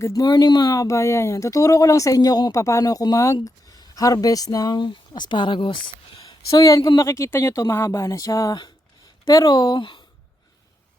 Good morning mga kabayan. Yan. Tuturo ko lang sa inyo kung paano ako mag-harvest ng asparagus. So yan, kung makikita nyo to mahaba na siya. Pero,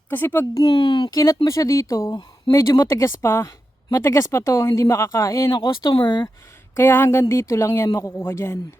kasi pag mm, kinat mo siya dito, medyo matigas pa. Matigas pa to, hindi makakain ng customer. Kaya hanggang dito lang yan makukuha dyan.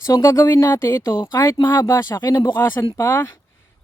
So, ang gagawin natin ito, kahit mahaba siya, kinabukasan pa,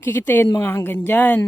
kikitain mga hanggang dyan.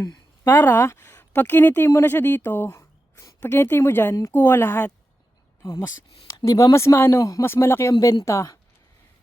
Para, pag kiniti mo na siya dito, pag mo dyan, kuha lahat. Oh, mas, di ba, mas maano, mas malaki ang benta.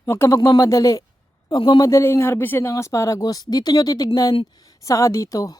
Huwag ka magmamadali. Huwag mamadali yung harvestin ang asparagus. Dito nyo titignan, saka dito.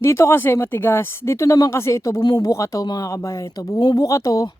Dito kasi matigas. Dito naman kasi ito, bumubuka to mga kabayan. Ito, bumubuka to.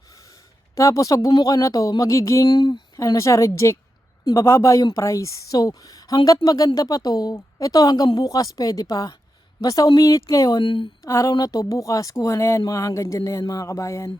Tapos pag bumuka na to, magiging, ano na siya, reject. Bababa yung price. So, hanggat maganda pa to, ito hanggang bukas pwede pa. Basta uminit ngayon, araw na to, bukas, kuha na yan, mga hanggang dyan na yan, mga kabayan.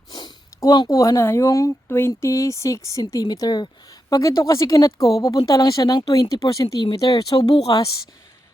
Kuhang-kuha na yung 26 cm. Pag ito kasi kinat ko, papunta lang siya ng 24 cm. So, bukas,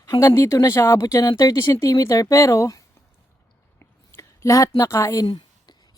hanggang dito na siya, abot siya ng 30 cm, pero, lahat nakain.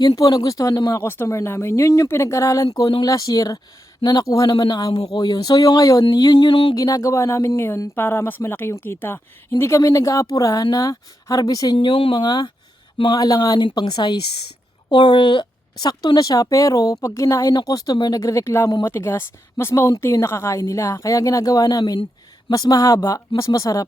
Yun po nagustuhan ng mga customer namin. Yun yung pinag-aralan ko nung last year na nakuha naman ng amo ko yun. So yung ngayon, yun yung ginagawa namin ngayon para mas malaki yung kita. Hindi kami nag-aapura na harvestin yung mga mga alanganin pang size. Or sakto na siya pero pag kinain ng customer nagrereklamo matigas, mas maunti yung nakakain nila. Kaya ginagawa namin, mas mahaba, mas masarap,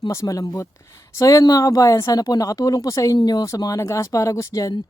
mas malambot. So yun mga kabayan, sana po nakatulong po sa inyo sa mga nag-asparagus dyan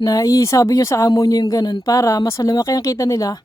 na isabi nyo sa amo nyo yung ganun para mas lumaki ang kita nila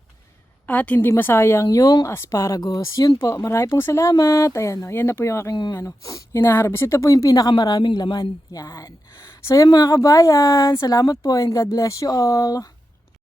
at hindi masayang yung asparagus. Yun po, marami pong salamat. Ayan o, yan na po yung aking ano, hinaharvest. Ito po yung pinakamaraming laman. Yan. So yan mga kabayan, salamat po and God bless you all.